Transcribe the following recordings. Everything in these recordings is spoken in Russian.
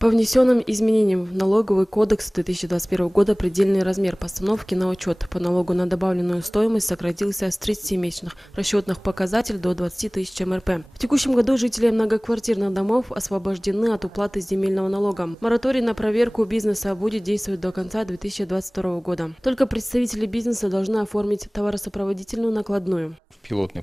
По внесенным изменениям в налоговый кодекс 2021 года предельный размер постановки на учет по налогу на добавленную стоимость сократился с 30-месячных расчетных показателей до 20 тысяч МРП. В текущем году жители многоквартирных домов освобождены от уплаты земельного налога. Мораторий на проверку бизнеса будет действовать до конца 2022 года. Только представители бизнеса должны оформить товаросопроводительную накладную. Пилотный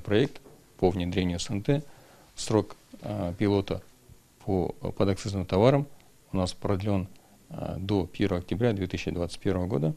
проект по внедрению СНТ, срок э, пилота по подакцизным товарам – у нас продлен э, до 1 октября 2021 года.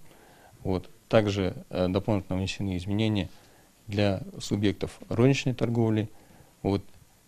Вот. Также э, дополнительно внесены изменения для субъектов розничной торговли. Вот.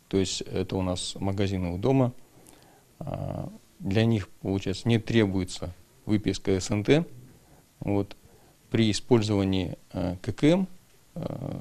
То есть это у нас магазины у дома. А, для них, получается, не требуется выписка СНТ. Вот. При использовании э, ККМ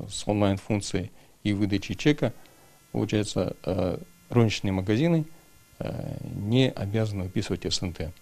с онлайн-функцией и выдачей чека, получается, розничные магазины – Э, не обязаны выписывать СНТ.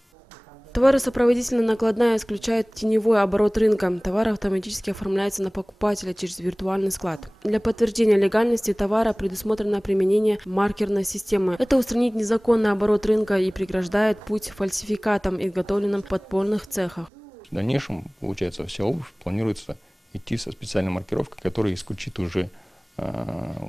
Товаросопроводительная накладная исключает теневой оборот рынка. Товар автоматически оформляется на покупателя через виртуальный склад. Для подтверждения легальности товара предусмотрено применение маркерной системы. Это устранит незаконный оборот рынка и преграждает путь фальсификатам, изготовленным в подпольных цехах. В дальнейшем, получается, вся обувь планируется идти со специальной маркировкой, которая исключит уже э,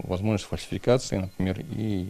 возможность фальсификации, например, и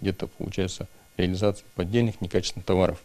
где-то, получается, реализации поддельных некачественных товаров.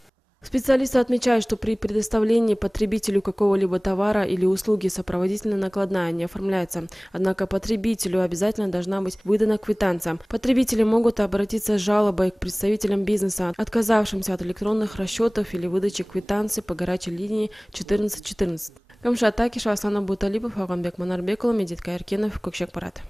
Специалисты отмечают, что при предоставлении потребителю какого-либо товара или услуги сопроводительная накладная не оформляется. Однако потребителю обязательно должна быть выдана квитанция. Потребители могут обратиться с жалобой к представителям бизнеса, отказавшимся от электронных расчетов или выдачи квитанции по горячей линии 1414. Камшат Такиш, Аслана Буталипов, Аганбек Манарбекова, Медит Каиркенов, Кокшек Парад.